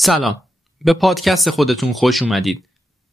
سلام. به پادکست خودتون خوش اومدید.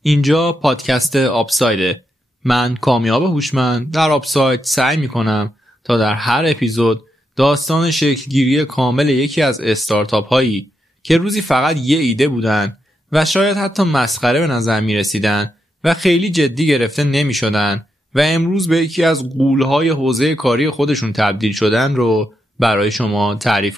اینجا پادکست آپسایده. من کامیاب هوشمند در آپساید سعی می‌کنم تا در هر اپیزود داستان شکلگیری کامل یکی از استارتاپ هایی که روزی فقط یه ایده بودن و شاید حتی مسخره به نظر می رسیدن و خیلی جدی گرفته نمی شدن و امروز به یکی از قولهای حوزه کاری خودشون تبدیل شدن رو برای شما تعریف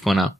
کنم.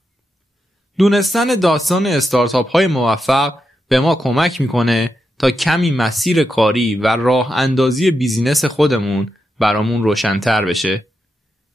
دونستن داستان استارتاپ های موفق به ما کمک می‌کنه تا کمی مسیر کاری و راه اندازی بیزینس خودمون برامون روشنتر بشه.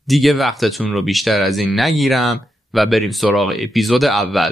دیگه وقتتون رو بیشتر از این نگیرم و بریم سراغ اپیزود اول.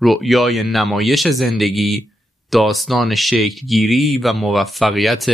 رؤیای نمایش زندگی داستان شکلگیری و موفقیت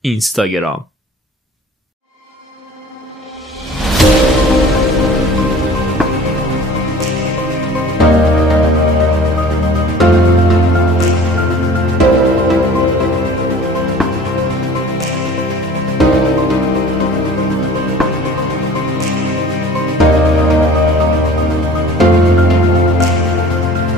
اینستاگرام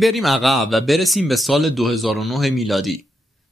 بریم عقب و برسیم به سال 2009 میلادی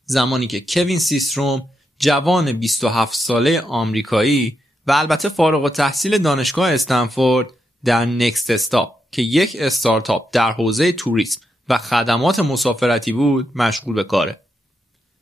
زمانی که کوین سیستروم جوان 27 ساله آمریکایی و البته فارغ التحصیل دانشگاه استنفورد در نکست استاپ که یک استارتاپ در حوزه توریسم و خدمات مسافرتی بود مشغول به کاره.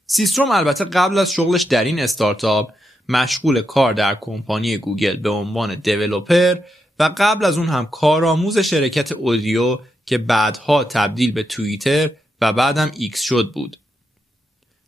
سیستروم البته قبل از شغلش در این استارتاپ مشغول کار در کمپانی گوگل به عنوان developer و قبل از اون هم کارآموز شرکت اودیو که بعدها تبدیل به توییتر و بعدم ایکس شد بود.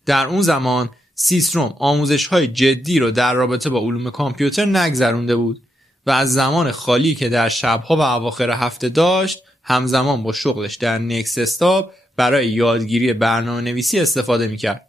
در اون زمان سیستروم آموزش های جدی رو در رابطه با علوم کامپیوتر نگذرونده بود و از زمان خالی که در شبها و اواخر هفته داشت همزمان با شغلش در نکست استاپ برای یادگیری برنامه نویسی استفاده می‌کرد.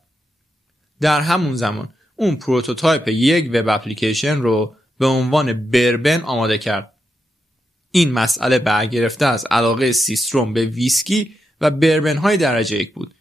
در همون زمان اون prototype یک web application رو به عنوان بربن آماده کرد این مسئله برگرفته از علاقه سیستروم به ویسکی و بربن های درجه یک بود.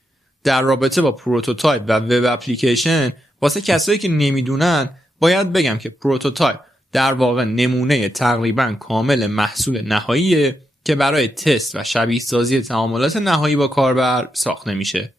در رابطه با prototype و web application واسه کسایی که نمی‌دونن باید بگم که prototype در واقع نمونه تقریبا کامل محصول نهاییه که برای تست و شبیه سازی تعاملات نهایی با کاربر ساخته میشه.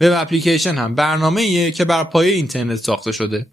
web application هم برنامه‌ایه که بر پایه اینترنت ساخته شده.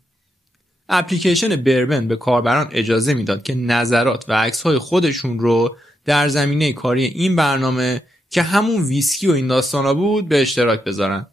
اپلیکیشن بربن به کاربران اجازه می‌داد که نظرات و عکسهای خودشون رو در زمینه کاری این برنامه که همون ویسکی و این داستانا بود به اشتراک بذارن.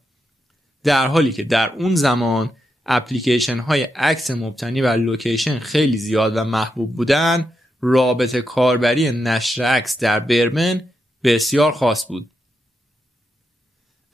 در حالی که در اون زمان اپلیکیشن های عکس مبتنی بر location خیلی زیاد و محبوب بودن رابط کاربری نشر عکس در بربن بسیار خاص بود.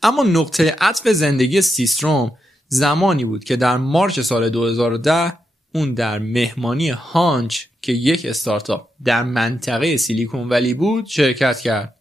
اما نقطه عطف زندگی سیستروم زمانی بود که در مارچ سال 2010 اون در مهمانی هانچ که یک استارتاپ در منطقه سیلیکون ولی بود شرکت کرد.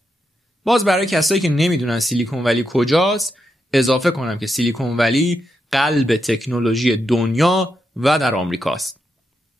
باز برای کسایی که نمی‌دونن سیلیکون ولی کجاست اضافه کنم که سیلیکون ولی قلب تکنولوژی دنیا و در آمریکاست.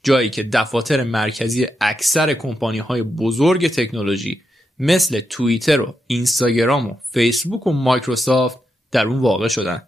جایی که دفاتر مرکزی اکثر کمپانی های بزرگ تکنولوژی مثل توییتر و اینستاگرام و فیسبوک و مایکروسافت در اون واقع شدن.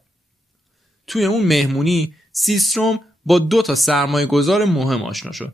توی اون مهمونی سیستروم با دو تا سرمایه گذار مهم آشنا شد.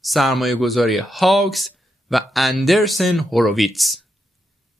سرمایه گذاری هاکس و اندرسن هوروویتس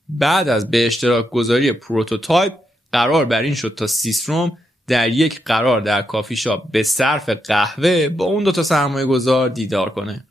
بعد از به اشتراک گذاری prototype قرار بر این شد تا سیستروم در یک قرار در کافی شاپ به صرف قهوه با اون دوتا سرمایه گذار دیدار کنه.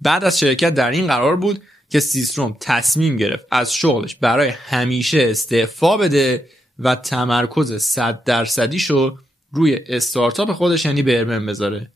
بعد از شرکت در این قرار بود که سیستروم تصمیم گرفت از شغلش برای همیشه استعفا بده و تمرکز 100 درصدیشو روی استارتاپ خودش یعنی برمن بذاره.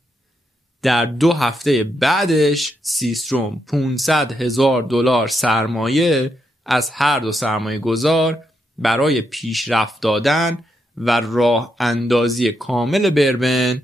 در دو هفته بعدش سیستروم 500 هزار دلار سرمایه از هر دو سرمایه گذار برای پیشرفت دادن و راه اندازی کامل بربن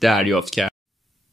دریافت کرد.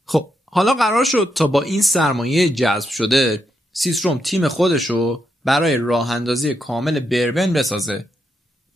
خب حالا قرار شد تا با این سرمایه جذب شده سیستروم تیم خودشو برای راه اندازی کامل بربن بسازه.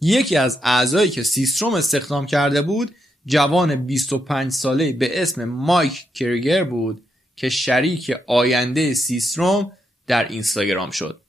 یکی از اعضایی که سیستروم استخدام کرده بود جوان 25 ساله به اسم مایک کریگر بود که شریک آینده سیستروم در اینستاگرام شد.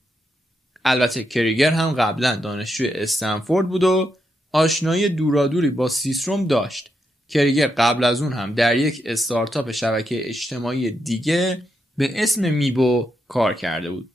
البته کریگر هم قبلا دانشجوی استنفورد بود و آشنایی دورادوری با سیستروم داشت. کریگر قبل از اون هم در یک استارتاپ شبکه اجتماعی دیگه به اسم میبو کار کرده بود.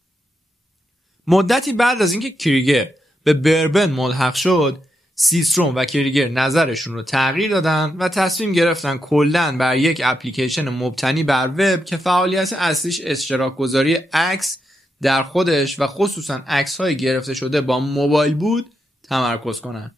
مدتی بعد از اینکه کریگر به بربن ملحق شد سیستروم و کریگر نظرشون رو تغییر دادن و تصمیم گرفتن کلا بر یک اپلیکیشن مبتنی بر وب که فعالیت اصلیش اشتراک گذاری عکس در خودش و خصوصا عکس های گرفته شده با موبایل بود تمرکز کنن.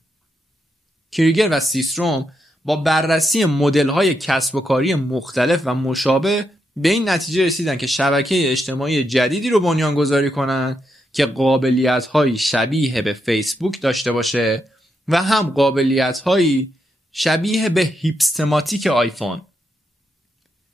کریگر و سیستروم با بررسی مدل های کسب و کاری مختلف و مشابه به این نتیجه رسیدن که شبکه اجتماعی جدیدی رو بنیان گذاری کنن که قابلیت های شبیه به فیسبوک داشته باشه و هم قابلیت هایی شبیه به هیپستماتیک آیفون.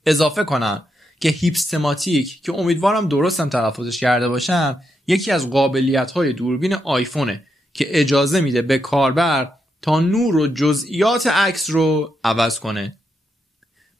اضافه کنم که هیپستماتیک که امیدوارم درستم تلفظش کرده باشم یکی از قابلیت های دوربین آیفونه که اجازه میده به کاربر تا نور و جزئیات عکس رو عوض کنه.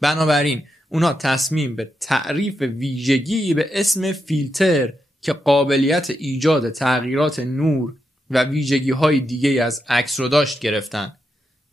بنابراین اونا تصمیم به تعریف ویژگی به اسم فیلتر که قابلیت ایجاد تغییرات نور و ویژگی های دیگه از عکس رو داشت گرفتن.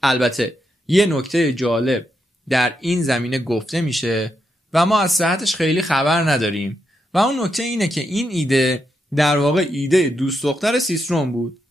البته یه نکته جالب در این زمینه گفته میشه و ما از صحتش خیلی خبر نداریم و اون نکته اینه که این ایده در واقع ایده دوست دختر سیستروم بود.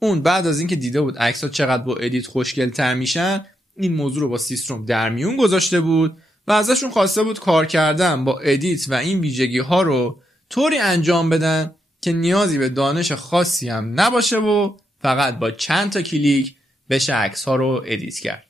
اون بعد از اینکه دیده بود عکس ها چقدر با edit خوشگل تر میشن این موضوع رو با سیستروم در میون گذاشته بود و ازشون خواسته بود کار کردن با edit و این ویژگی ها رو طوری انجام بدن که نیازی به دانش خاصی هم نباشه و فقط با چند تا کلیک بشه عکس ها رو edit کرد.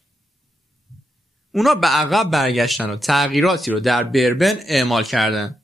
اونا به عقب برگشتن و تغییراتی رو در بربن اعمال کردن.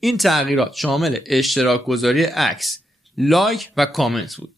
این تغییرات شامل اشتراک گذاری عکس لایک و کامنت بود.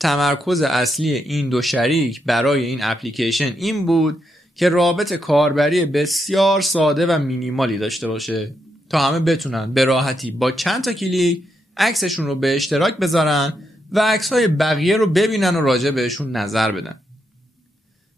تمرکز اصلی این دو شریک برای این اپلیکیشن این بود که رابط کاربری بسیار ساده و مینیمالی داشته باشه. تا همه بتونن به راحتی با چند تا کلیک عکسشون رو به اشتراک بذارن و عکس های بقیه رو ببینن و راجع بهشون نظر بدن.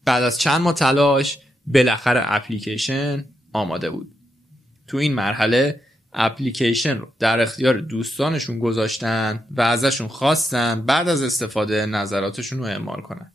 بعد از چند ماه تلاش بالاخره اپلیکیشن آماده بود. تو این مرحله اپلیکیشن رو در اختیار دوستانشون گذاشتن و ازشون خواستن بعد از استفاده نظراتشون رو اعمال کنن.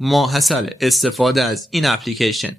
ماحصل استفاده از این اپلیکیشن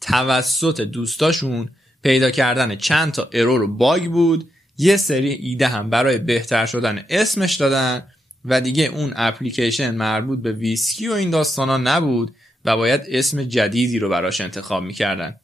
توسط دوستاشون پیدا کردن چند تا ارور و باگ بود. یه سری ایده هم برای بهتر شدن اسمش دادن و دیگه اون اپلیکیشن مربوط به ویسکی و این داستانا نبود و باید اسم جدیدی رو براش انتخاب می‌کردن.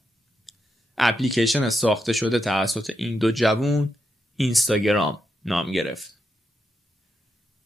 اپلیکیشن ساخته شده توسط این دو جوون اینستاگرام نام گرفت.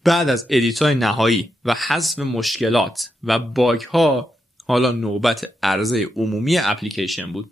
بعد از های نهایی و حذف مشکلات و باگ ها حالا نوبت عرضه عمومی اپلیکیشن بود.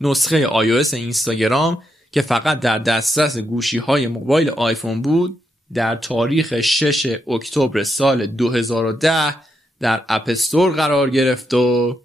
نسخه iOS اینستاگرام که فقط در دسترس گوشی های موبایل آیفون بود در تاریخ 6 اکتبر سال 2010 در اپستور قرار گرفت و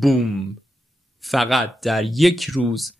بوم. فقط در یک روز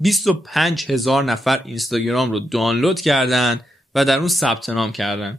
25 هزار نفر اینستاگرام رو دانلود کردن و در اون ثبت نام کردن.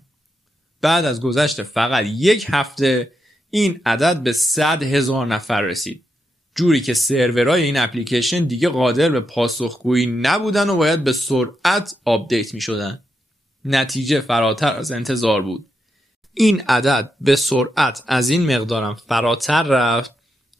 بعد از گذشت فقط یک هفته این عدد به 100 هزار نفر رسید. جوری که سرورهای این اپلیکیشن دیگه قادر به پاسخگویی نبودن و باید به سرعت update می شدن. نتیجه فراتر از انتظار بود. این عدد به سرعت از این مقدارم فراتر رفت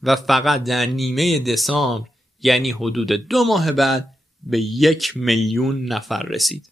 و فقط در نیمه دسامبر یعنی حدود دو ماه بعد به یک میلیون نفر رسید.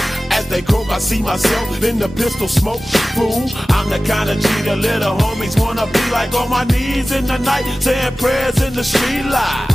As they croak, I see myself in the pistol smoke. Fool, I'm the kind of G the little homies wanna be like on my knees in the night, saying prayers in the street light.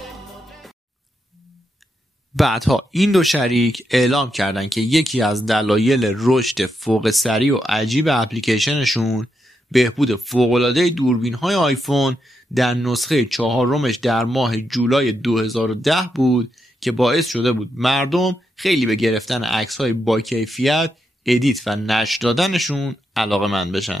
بعدها این دو شریک اعلام کردند که یکی از دلایل رشد فوق سریع و عجیب اپلیکیشنشون بهبود فوقالعاده دوربین های آیفون در نسخه چهارمش در ماه جولای 2010 بود که باعث شده بود مردم خیلی به گرفتن عکس های با کیفیت edit و نشر دادنشون علاقه‌مند بشن.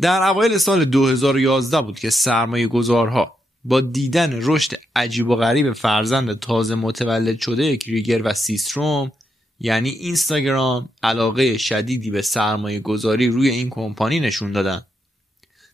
در اوایل سال 2011 بود که سرمایه گذارها با دیدن رشد عجیب و غریب فرزند تازه متولد شده کریگر و سیستروم یعنی اینستاگرام علاقه شدیدی به سرمایه گذاری روی این کمپانی نشون دادن.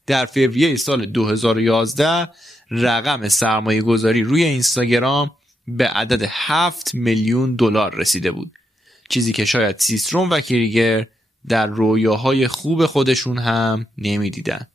در فوریه سال 2011 رقم سرمایه گذاری روی اینستاگرام به عدد 7 میلیون دلار رسیده بود. چیزی که شاید سیستروم و کریگر در رویاهای خوب خودشون هم نمی‌دیدن.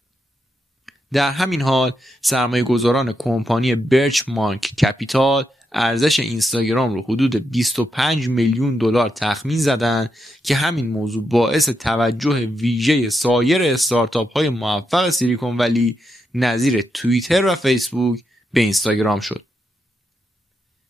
در همین حال سرمایه گذاران کمپانی برچ مارک کپیتال ارزش اینستاگرام رو حدود 25 میلیون دلار تخمین زدن که همین موضوع باعث توجه ویژه سایر استارتاپ های موفق سیلیکون ولی نظیر توییتر و فیسبوک به اینستاگرام شد.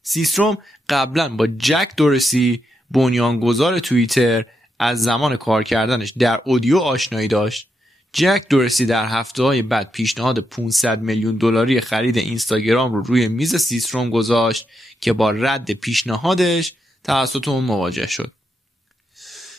سیستروم قبلا با جک دورسی بنیانگذار توییتر از زمان کار کردنش در اودیو آشنایی داشت جک دورسی در هفته های بعد پیشنهاد 500 میلیون دلاری خرید اینستاگرام رو روی میز سیستروم گذاشت که با رد پیشنهادش توسط اون مواجه شد.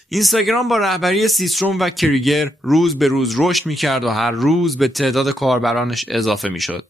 اینستاگرام با رهبری سیستروم و کریگر روز به روز رشد می‌کرد و هر روز به تعداد کاربرانش اضافه می‌شد.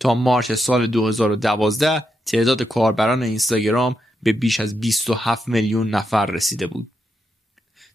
تا مارچ سال 2012 تعداد کاربران اینستاگرام به بیش از 27 میلیون نفر رسیده بود.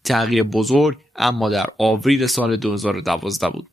تغییر بزرگ اما در آوریل سال 2012 بود.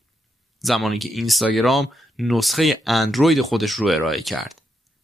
زمانی که اینستاگرام نسخه اندروید خودش رو ارائه کرد.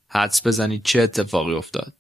حدس بزنید چه اتفاقی افتاد.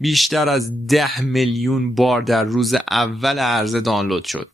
بیشتر از ده میلیون بار در روز اول عرضه دانلود شد.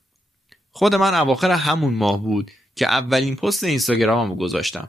خود من اواخر همون ماه بود که اولین پست اینستاگرامم گذاشتم.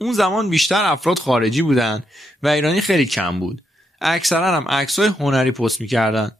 اون زمان بیشتر افراد خارجی بودن و ایرانی خیلی کم بود. اکثرا هم عکسای هنری پست می‌کردن.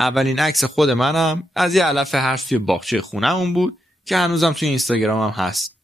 اولین عکس خود منم از یه علف هرس توی باغچه خونهمون بود که هنوزم توی اینستاگرامم هست.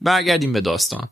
برگردیم به داستان.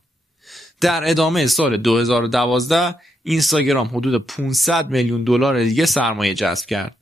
در ادامه سال 2012 اینستاگرام حدود 500 میلیون دلار دیگه سرمایه جذب کرد.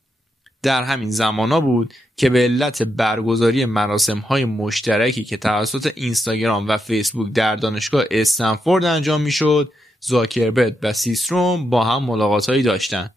در همین زمانا بود که به علت برگزاری مراسم های مشترکی که توسط اینستاگرام و فیسبوک در دانشگاه استنفورد انجام می‌شد زاکربرگ و سیستروم با هم ملاقات هایی داشتن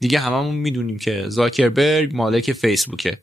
دیگه هممون می‌دونیم که زاکربرگ مالک فیسبوکه.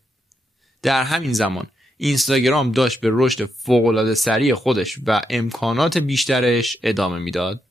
در همین زمان اینستاگرام داشت به رشد فوقالعاده سریع خودش و امکانات بیشترش ادامه می‌داد.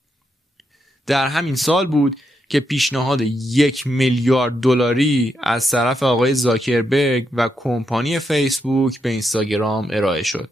در همین سال بود که پیشنهاد یک میلیارد دلاری از طرف آقای زاکربرگ و کمپانی فیسبوک به اینستاگرام ارائه شد.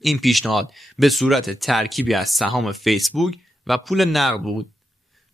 این پیشنهاد به صورت ترکیبی از سهام فیسبوک و پول نقد بود.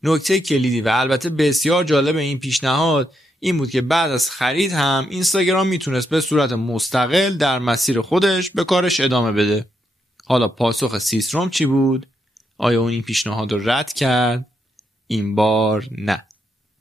نکته کلیدی و البته بسیار جالب این پیشنهاد این بود که بعد از خرید هم اینستاگرام می‌تونست به صورت مستقل در مسیر خودش به کارش ادامه بده. حالا پاسخ سیستروم چی بود؟ آیا اون این پیشنهاد رو رد کرد؟ این بار نه.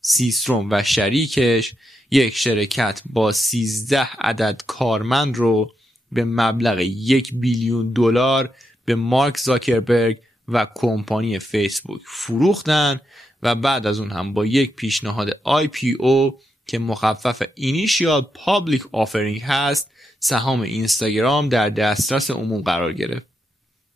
سیستروم و شریکش یک شرکت با 13 عدد کارمند رو به مبلغ یک بیلیون دلار به مارک زاکربرگ و کمپانی فیسبوک فروختن و بعد از اون هم با یک پیشنهاد IPO که مخفف Initial Public Offering هست سهام اینستاگرام در دسترس عموم قرار گرفت.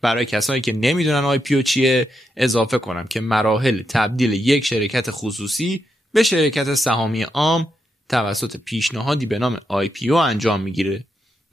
برای کسانی که نمی‌دونن IPO چیه اضافه کنم که مراحل تبدیل یک شرکت خصوصی به شرکت سهامی عام توسط پیشنهادی به نام IPO انجام می‌گیره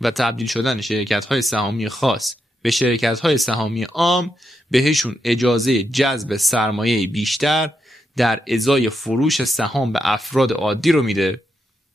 و تبدیل شدن شرکت های سهامی خاص به شرکت های سهامی عام بهشون اجازه جذب سرمایه بیشتر در ازای فروش سهام به افراد عادی رو میده.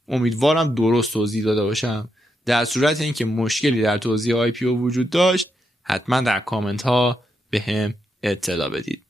امیدوارم درست توضیح داده باشم. در صورت اینکه مشکلی در توضیح آی پی وجود داشت حتما در کامنت ها به هم اطلاع بدید.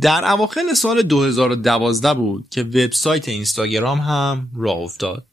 در اواخر سال 2012 بود که وبسایت اینستاگرام هم راه افتاد.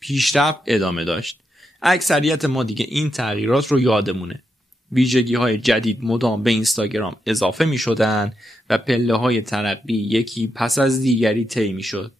پیشرفت ادامه داشت. اکثریت ما دیگه این تغییرات رو یادمونه ویژگی های جدید مدام به اینستاگرام اضافه می شدن و پله های ترقی یکی پس از دیگری طی می شد.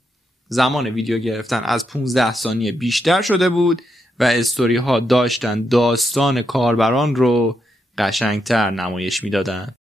زمان ویدیو گرفتن از 15 ثانیه بیشتر شده بود و استوری ها داشتن داستان کاربران رو قشنگتر نمایش می‌دادند.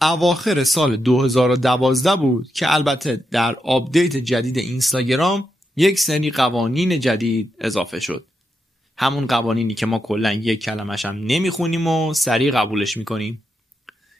اواخر سال 2012 بود که البته در آپدیت جدید اینستاگرام یک سری قوانین جدید اضافه شد. همون قوانینی که ما کلا یک کلمش هم نمی‌خونیم و سریع قبولش می‌کنیم.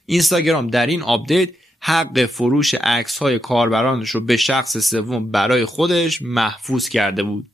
اینستاگرام در این آپدیت حق فروش عکس های کاربرانش رو به شخص سوم برای خودش محفوظ کرده بود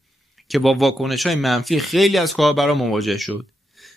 که با واکنش های منفی خیلی از کاربران مواجه شد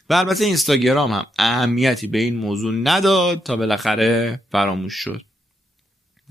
و البته اینستاگرام هم اهمیتی به این موضوع نداد تا بالاخره فراموش شد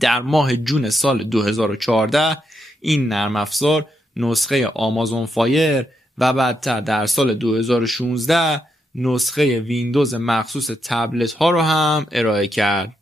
در ماه جون سال 2014 این نرم افزار نسخه آمازون فایر و بعدتر در سال 2016 نسخه ویندوز مخصوص تبلت ها رو هم ارائه کرد.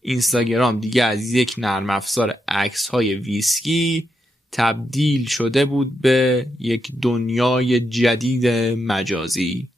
اینستاگرام دیگه از یک نرم افزار عکس های ویسکی تبدیل شده بود به یک دنیای جدید مجازی.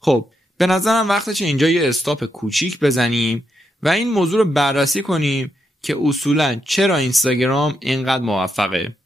خب به نظرم وقتش اینجا یه استاپ کوچیک بزنیم و این موضوع رو بررسی کنیم که اصولا چرا اینستاگرام اینقدر موفقه.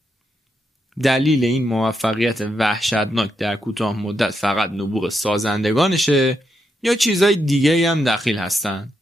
دلیل این موفقیت وحشتناک در کوتاه مدت فقط نبوغ سازندگانشه یا چیزهای دیگه هم دخیل هستن؟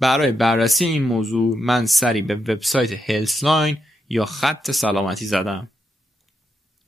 برای بررسی این موضوع من سری به وبسایت هلسلاین یا خط سلامتی زدم.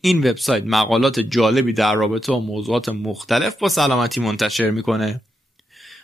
این وبسایت مقالات جالبی در رابطه با موضوعات مختلف با سلامتی منتشر می‌کنه.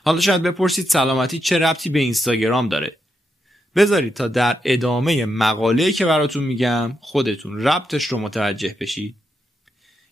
حالا شاید بپرسید سلامتی چه ربطی به اینستاگرام داره؟ بذارید تا در ادامه مقاله که براتون میگم خودتون ربطش رو متوجه بشید.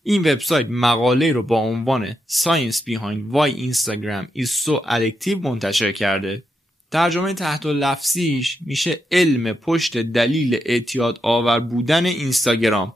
این وبسایت مقاله رو با عنوان Science Behind Why Instagram is so Addictive منتشر کرده. ترجمه تحت لفظیش میشه علم پشت دلیل اعتیاد آور بودن اینستاگرام.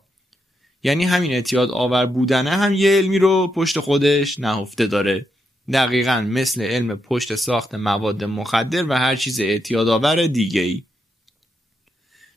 یعنی همین اعتیاد آور بودنه هم یه علمی رو پشت خودش نهفته داره. دقیقا مثل علم پشت ساخت مواد مخدر و هر چیز اعتیاد آور دیگه ای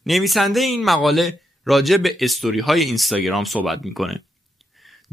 نویسنده این مقاله راجع به استوری های اینستاگرام صحبت می‌کنه.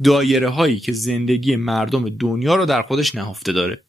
دایره هایی که زندگی مردم دنیا رو در خودش نهفته داره.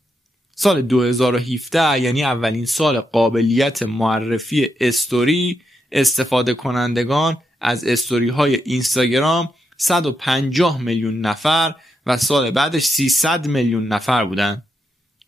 سال 2017 یعنی اولین سال قابلیت معرفی استوری استفاده کنندگان از استوری های اینستاگرام 150 میلیون نفر و سال بعدش 300 میلیون نفر بودن.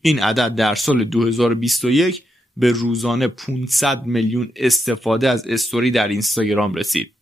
این عدد در سال 2021 به روزانه 500 میلیون استفاده از استوری در اینستاگرام رسید.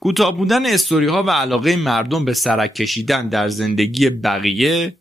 کوتاه بودن استوری ها و علاقه مردم به سرک کشیدن در زندگی بقیه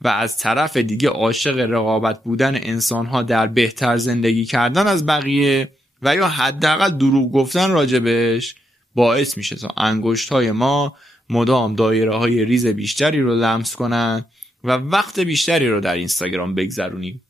و از طرف دیگه عاشق رقابت بودن انسانها در بهتر زندگی کردن از بقیه و یا حداقل دروغ گفتن راجبش باعث میشه تا انگشت های ما مدام دایره های ریز بیشتری رو لمس کنن و وقت بیشتری رو در اینستاگرام بگذرونیم.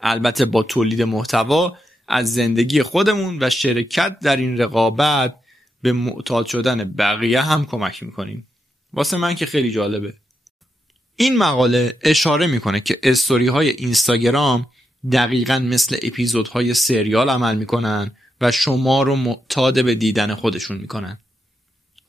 البته با تولید محتوا از زندگی خودمون و شرکت در این رقابت به معتاد شدن بقیه هم کمک می‌کنیم. واسه من که خیلی جالبه. این مقاله اشاره می‌کنه که استوری های اینستاگرام دقیقا مثل اپیزودهای سریال عمل می‌کنن و شما رو معتاد به دیدن خودشون می‌کنن.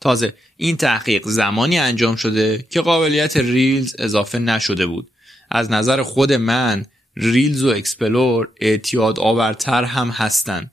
تازه این تحقیق زمانی انجام شده که قابلیت ریلز اضافه نشده بود. از نظر خود من ریلز و اکسپلور اعتیاد آورتر هم هستن.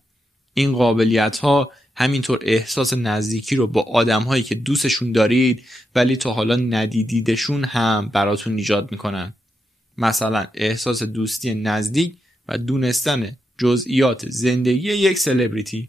این قابلیت ها همینطور احساس نزدیکی رو با آدم هایی که دوستشون دارید ولی تا حالا ندیدیدشون هم براتون ایجاد می‌کنن. مثلا احساس دوستی نزدیک و دونستن جزئیات زندگی یک سلبریتی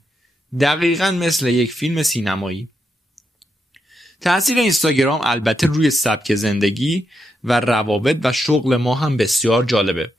دقیقا مثل یک فیلم سینمایی. تاثیر اینستاگرام البته روی سبک زندگی و روابط و شغل ما هم بسیار جالبه.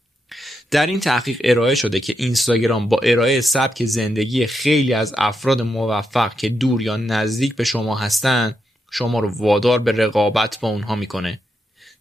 در این تحقیق ارائه شده که اینستاگرام با ارائه سبک زندگی خیلی از افراد موفق که دور یا نزدیک به شما هستند شما رو وادار به رقابت با اونها می‌کنه.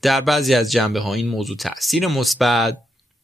در بعضی از جنبه ها این موضوع تاثیر مثبت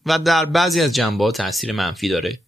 و در بعضی از جنبه ها تاثیر منفی داره.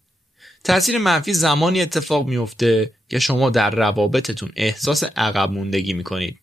تاثیر منفی زمانی اتفاق میفته که شما در روابطتون احساس عقب موندگی می‌کنید.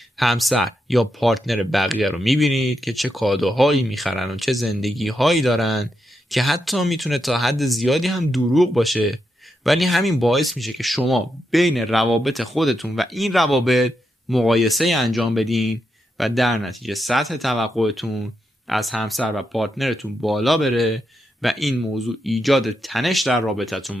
همسر یا پارتنر بقیه رو می‌بینید که چه کادوهایی می‌خرن و چه زندگی هایی دارن که حتی می‌تونه تا حد زیادی هم دروغ باشه. ولی همین باعث میشه که شما بین روابط خودتون و این روابط مقایسه انجام بدین و در نتیجه سطح توقعتون از همسر و پارتنرتون بالا بره و این موضوع ایجاد تنش در رابطتون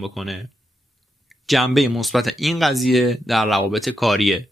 بکنه. جنبه مثبت این قضیه در روابط کاریه.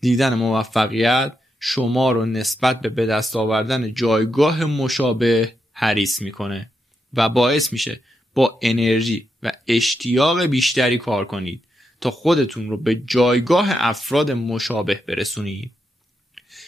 دیدن موفقیت شما رو نسبت به به دست آوردن جایگاه مشابه حریص می‌کنه و باعث میشه با انرژی و اشتیاق بیشتری کار کنید تا خودتون رو به جایگاه افراد مشابه برسونید.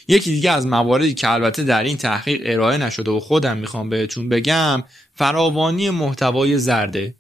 یکی دیگه از مواردی که البته در این تحقیق ارائه نشده و خودم می‌خوام بهتون بگم فراوانی محتوای زرده.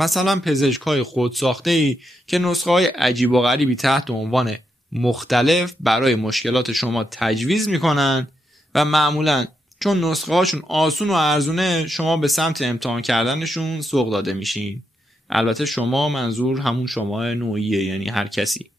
مثلا پزشک های خودساخته ای که نسخه های عجیب و غریبی تحت عنوان مختلف برای مشکلات شما تجویز می‌کنن و معمولا چون نسخه هاشون آسون و ارزونه شما به سمت امتحان کردنشون سوق داده میشین. البته شما منظور همون شما نوعیه یعنی هر کسی.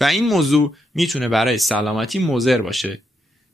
و این موضوع می‌تونه برای سلامتی مضر باشه.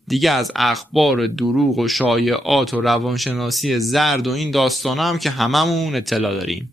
دیگه از اخبار دروغ و شایعات و روانشناسی زرد و این داستان هم که هممون اطلاع داریم.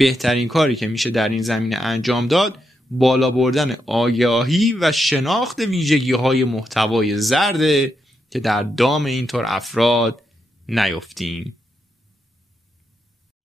بهترین کاری که میشه در این زمینه انجام داد بالا بردن آگاهی و شناخت ویژگی های محتوای زرده که در دام اینطور افراد نیفتیم.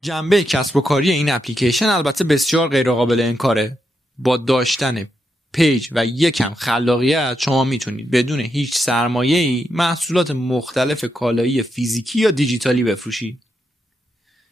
جنبه کسب و کاری این اپلیکیشن البته بسیار غیرقابل انکاره. با داشتن پیج و یکم خلاقیت شما می‌تونید بدون هیچ سرمایه ای محصولات مختلف کالایی فیزیکی یا دیجیتالی بفروشید.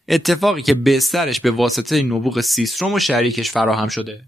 اتفاقی که بسترش به واسطه نبوغ سیستروم و شریکش فراهم شده.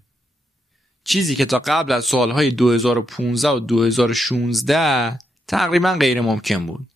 چیزی که تا قبل از سالهای 2015 و 2016 تقریبا غیر ممکن بود.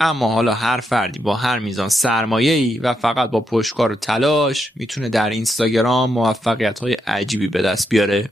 اما حالا هر فردی با هر میزان سرمایه ای و فقط با پشتکار و تلاش می‌تونه در اینستاگرام موفقیت های عجیبی به دست بیاره.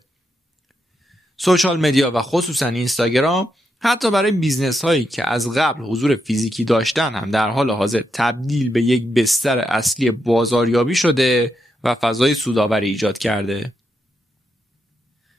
social media و خصوصا اینستاگرام حتی برای business هایی که از قبل حضور فیزیکی داشتن هم در حال حاضر تبدیل به یک بستر اصلی بازاریابی شده و فضای سودآوری ایجاد کرده.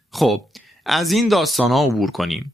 خب از این داستان ها عبور کنیم.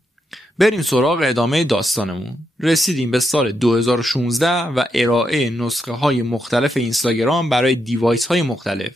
بریم سراغ ادامه داستانمون. رسیدیم به سال 2016 و ارائه نسخه های مختلف اینستاگرام برای دیوایس های مختلف.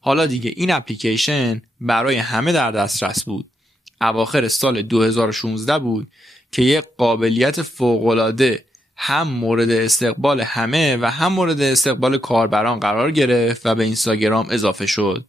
حالا دیگه این اپلیکیشن برای همه در دسترس بود. اواخر سال 2016 بود که یک قابلیت فوقالعاده هم مورد استقبال همه و هم مورد استقبال کاربران قرار گرفت و به اینستاگرام اضافه شد.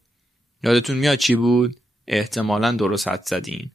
یادتون میاد چی بود؟ احتمالا درست حدس زدین.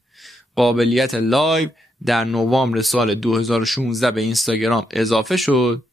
قابلیت live در نوامبر سال 2016 به اینستاگرام اضافه شد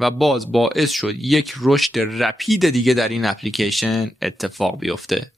و باز باعث شد یک رشد rapid دیگه در این اپلیکیشن اتفاق بیفته.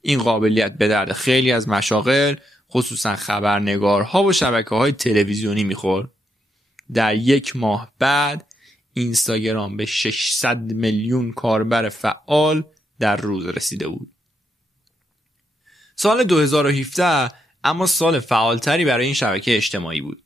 این قابلیت به درد خیلی از مشاغل خصوصا خبرنگارها و شبکه های تلویزیونی می‌خورد. در یک ماه بعد اینستاگرام به 600 میلیون کاربر فعال در روز رسیده بود. سال 2017 اما سال فعالتری برای این شبکه اجتماعی بود.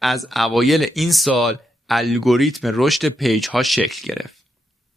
از اوایل این سال الگوریتم رشد پیج ها شکل گرفت.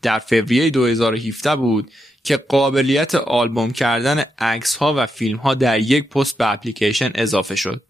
در فوریه 2017 بود که قابلیت آلبوم کردن عکس ها و فیلم ها در یک پست به اپلیکیشن اضافه شد.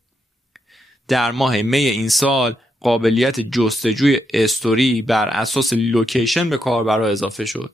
در ماه می این سال قابلیت جستجوی استوری بر اساس location به کاربرا اضافه شد.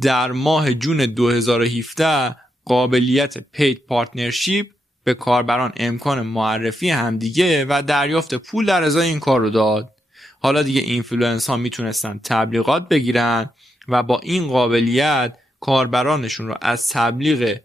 در ماه جون 2017 قابلیت paid partnership به کاربران امکان معرفی همدیگه و دریافت پول در ازای این کار رو داد. حالا دیگه اینفلوئنس ها می‌تونستن تبلیغات بگیرن و با این قابلیت کاربرانشون رو از تبلیغ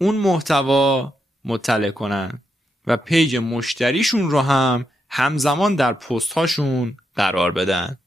اون محتوا مطلع کنن و پیج مشتریشون رو هم همزمان در پست هاشون قرار بدن.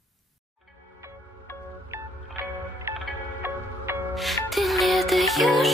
Я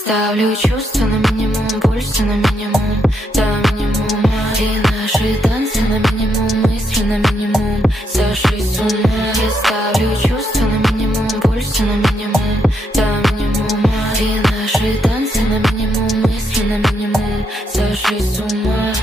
Ставлю чувства на минимум, пульсы на минимум, до минимума И наши танцы на минимум, мысли на минимум, сошли с ума. Я ставлю чувства на минимум, пульсы на минимум, до минимума И наши танцы на минимум, мысли на минимум, сошли с ума.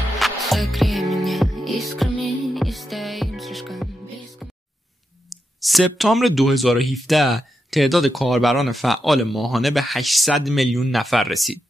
Согрей меня искрами и стоим слишком близко. Септамбр 2017 تعداد کاربران فعال ماهانه به 800 میلیون نفر رسید.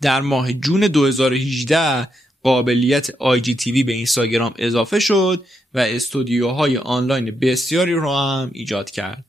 در ماه جون 2018 قابلیت IGTV به اینستاگرام اضافه شد و استودیوهای آنلاین بسیاری را هم ایجاد کرد.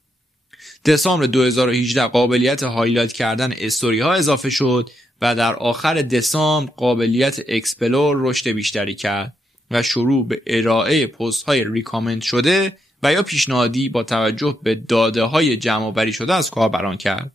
دسامبر 2018 قابلیت highlight کردن استوری ها اضافه شد و در آخر دسامبر قابلیت اکسپلور رشد بیشتری کرد و شروع به ارائه پست های recommend شده و یا پیشنهادی با توجه به داده های جمع شده از کاربران کرد.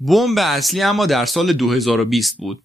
بمب اصلی اما در سال 2020 بود.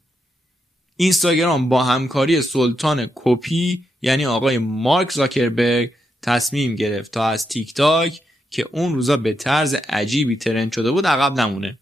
اینستاگرام با همکاری سلطان کپی یعنی آقای مارک زاکربرگ تصمیم گرفت تا از تیک تاک که اون روزا به طرز عجیبی trend شده بود عقب نمونه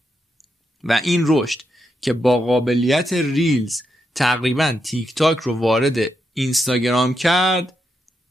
و این رشد که با قابلیت ریلز تقریبا تیک تاک رو وارد اینستاگرام کرد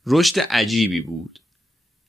رشد عجیبی بود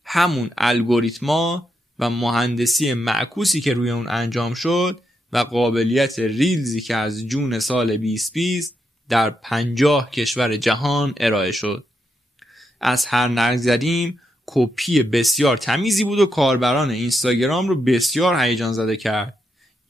همون الگوریتما و مهندسی معکوسی که روی اون انجام شد و قابلیت Reels ی که از جون سال 2020 در پنجاه کشور جهان ارائه شد. از حق نگذریم کپی بسیار تمیزی بود و کاربران اینستاگرام رو بسیار هیجان زده کرد.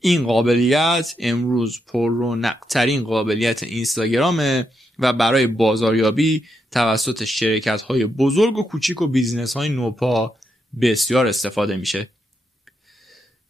این قابلیت امروز پررونقترین قابلیت اینستاگرامه و برای بازاریابی توسط شرکت های بزرگ و کوچیک و business های نوپا بسیار استفاده میشه.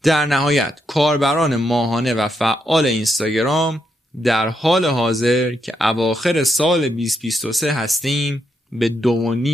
در نهایت کاربران ماهانه و فعال اینستاگرام در حال حاضر که اواخر سال 2023 هستیم به 2.5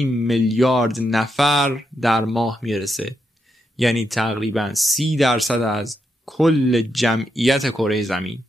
میلیارد نفر در ماه می‌رسه. یعنی تقریبا 30 درصد از کل جمعیت کره زمین.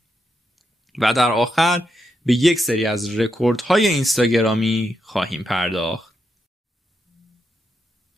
و در آخر به یک سری از رکوردهای اینستاگرامی خواهیم پرداخت.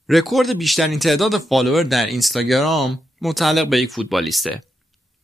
رکورد بیشترین تعداد فالوور در اینستاگرام متعلق به یک فوتبالیسته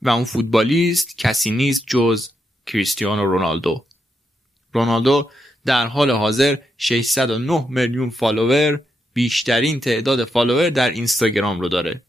و اون فوتبالیست کسی نیست جز کریستیانو رونالدو. رونالدو در حال حاضر 609 میلیون فالوور بیشترین تعداد فالوور در اینستاگرام رو داره.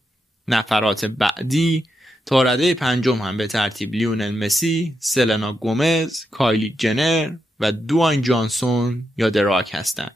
نفرات بعدی تا رده پنجم هم به ترتیب لیونل مسی، سلنا گومز، کایلی جنر و دوان جانسون یا The Rock هستند.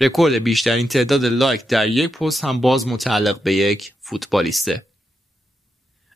رکورد بیشترین تعداد لایک در یک پست هم باز متعلق به یک فوتبالیسته.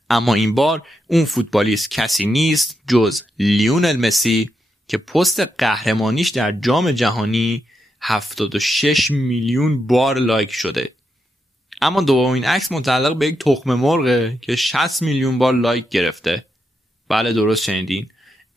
اما این بار اون فوتبالیست کسی نیست جز لیونل مسی که پست قهرمانیش در جام جهانی 76 میلیون بار لایک شده اما دومین عکس متعلق به یک تخم مرغه که 60 میلیون بار لایک گرفته. بله درست شنیدین.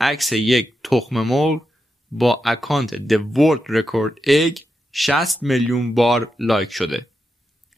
عکس یک تخم مرغ با اکانت The World Record Egg 60 میلیون بار لایک شده.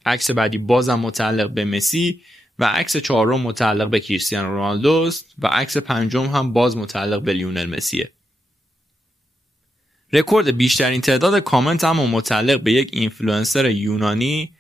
عکس بعدی بازم متعلق به مسی و عکس چهارم متعلق به کریستیانو رونالدو است و عکس پنجم هم باز متعلق به لیونل مسیه رکورد بیشترین تعداد کامنت هم متعلق به یک اینفلوئنسر یونانی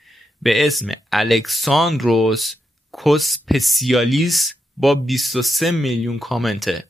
به اسم الکساندروس کوپسیالیس با 23 میلیون کامنته.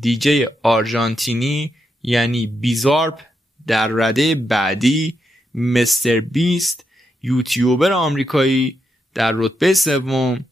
دیجی آرژانتینی یعنی بیزارپ در رده بعدی MrBeast یوتیوبر آمریکایی در رتبه سوم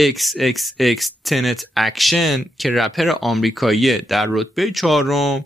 XXXTentacion که رپر آمریکایی در رتبه چهارم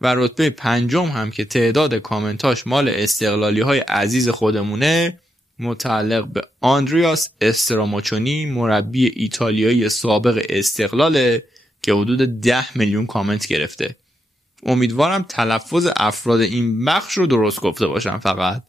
و رتبه پنجم هم که تعداد کامنتاش مال استقلالی های عزیز خودمونه. متعلق به آندریاس استراموچونی مربی ایتالیایی سابق استقلاله که حدود 10 میلیون کامنت گرفته. امیدوارم تلفظ افراد این بخش رو درست گفته باشم فقط.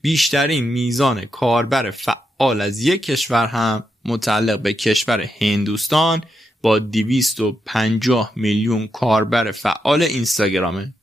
بیشترین میزان کاربر فعال از یک کشور هم متعلق به کشور هندوستان با 250 میلیون کاربر فعال اینستاگرامه.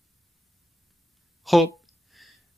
خب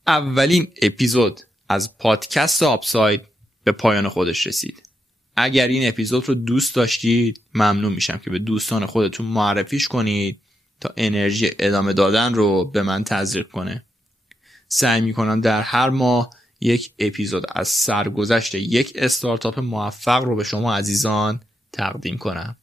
اولین اپیزود از پادکست آپساید به پایان خودش رسید. اگر این اپیزود رو دوست داشتید ممنون میشم که به دوستان خودتون معرفیش کنید تا انرژی ادامه دادن رو به من تزریق کنه. سعی می‌کنم در هر ماه یک اپیزود از سرگذشت یک استارتاپ موفق رو به شما عزیزان تقدیم کنم.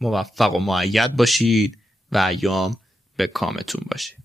موفق و معید باشید و ایام به کامتون باشه.